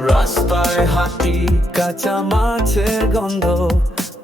রাস্তায় হাতি, কাঁচা মাছের গন্ধ,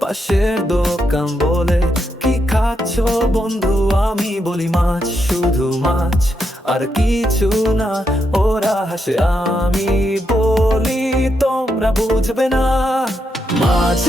পাশের দোকান বলে, কি খাচ্ছ বন্ধু? আমি বলি মাছ, শুধু মাছ, আর কিছু না। ওরা হাসে, আমি বলি তোমরা বুঝবে না। মাছ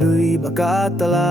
রুই বা কাতলা,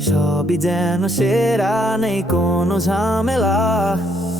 সবই যেন সেরা, নেই কোনো ঝামেলা।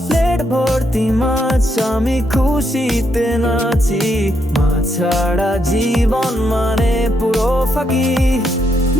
প্লেট ভর্তি মাছ আমি খুশিতে নাচি, মাছ ছাড়া জীবন মানে পুরো ফাঁকি।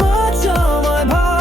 মাছ আমায় ভালোবাসে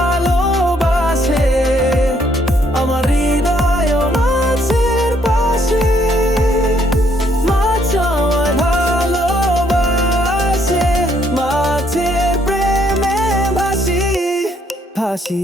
ভাসি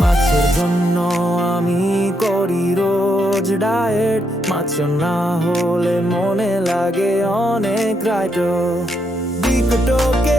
মাছের জন্য আমি করি রোজ ডায়েট। মাছ না হলে মনে লাগে অনেক রাইট। টিকটকে